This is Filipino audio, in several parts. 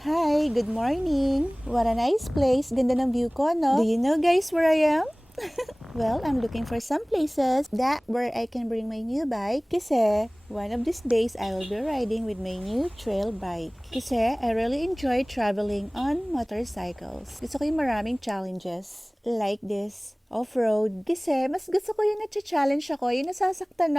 Hi, good morning. What a nice place. Ganda ng view ko, no? Do you know guys where I am? well, I'm looking for some places that where I can bring my new bike kasi one of these days I will be riding with my new trail bike. Kasi I really enjoy traveling on motorcycles. Gusto ko yung maraming challenges like this off-road. Kasi mas gusto ko yung na-challenge ako, yung nasasaktan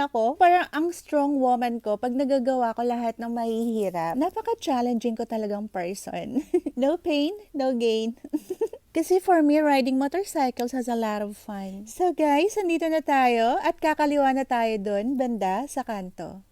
ako. Parang ang strong woman ko pag nagagawa ko lahat ng mahihirap. Napaka-challenging ko talagang person. no pain, no gain. Kasi for me, riding motorcycles has a lot of fun. So guys, andito na tayo at kakaliwa na tayo doon, banda sa kanto.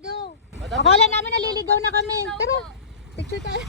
Go! Akala namin naliligaw na kami. Pero, picture tayo.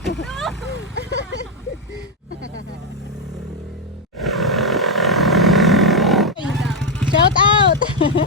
Shout out!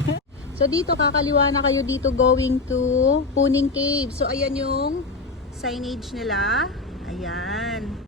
so dito kakaliwa na kayo dito going to Puning Cave. So ayan yung signage nila. Ayan.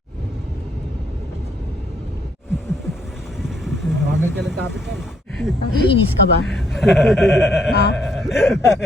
Marami ka lang topic yan. Ang iinis ka ba? ha?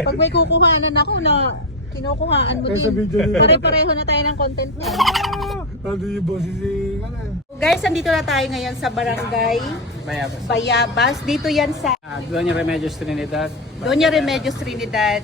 Pag may kukuhanan ako na kinukuhaan mo din. Pare-pareho na tayo ng content na. Ano yung boses si... Ano eh? Guys, andito na tayo ngayon sa barangay Bayabas. Bayabas. Dito yan sa Ah, Doña Remedios Trinidad. Doña Remedios Trinidad.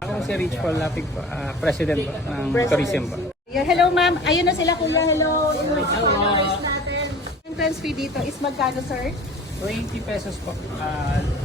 Ako si Rich Paul Lapig po, ah, President ng President. Tourism po. Yeah, hello ma'am. Ayun na sila kuya. Hello. Hello. natin. Entrance fee dito is magkano sir? 20 pesos po.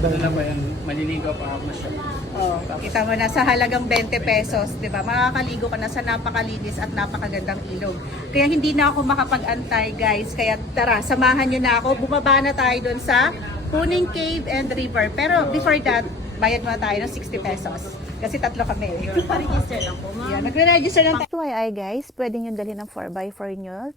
Dalo lang ba yun? Maliligaw pa ako siya. Oh, kita mo na sa halagang 20 pesos, 'di ba? Makakaligo ka na sa napakalinis at napakagandang ilog. Kaya hindi na ako makapag-antay, guys. Kaya tara, samahan niyo na ako. Bumaba na tayo doon sa Puning Cave and River. Pero before that, bayad muna tayo ng 60 pesos. Kasi tatlo kami. Nag-register lang po, ma'am. Yeah, nagre-register lang tayo. FYI guys, pwede nyo dalhin ng 4x4 nyo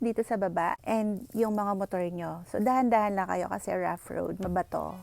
dito sa baba and yung mga motor nyo. So dahan-dahan lang kayo kasi rough road, mabato.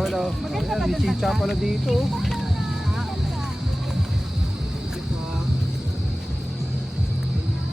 Hello, hello. Ayan, may chicha pala dito.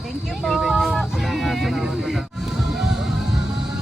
Thank you po.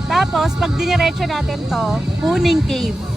Tapos, pag diniretso natin to, Puning Cave.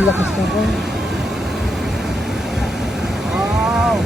Ang lakas na ko. Wow!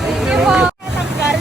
Thank you po. Tanggal.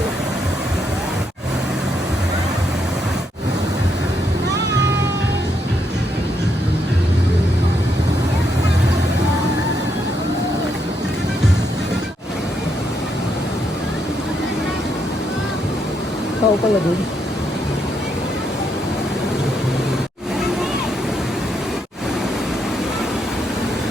Tao pala dun.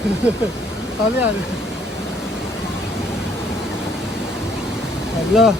Ano yan? Hala.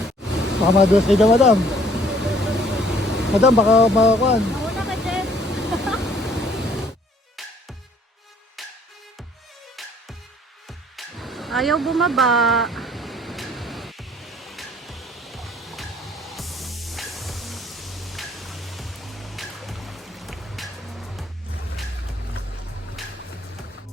Baka madulas kayo madam. Madam, baka makakuan. Mauna. Ayaw bumaba.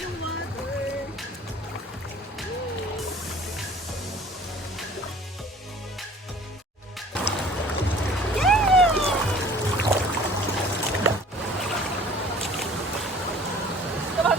Ang lamig ng water.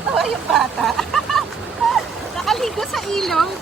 Tawa yung bata. Nakaligo sa ilong.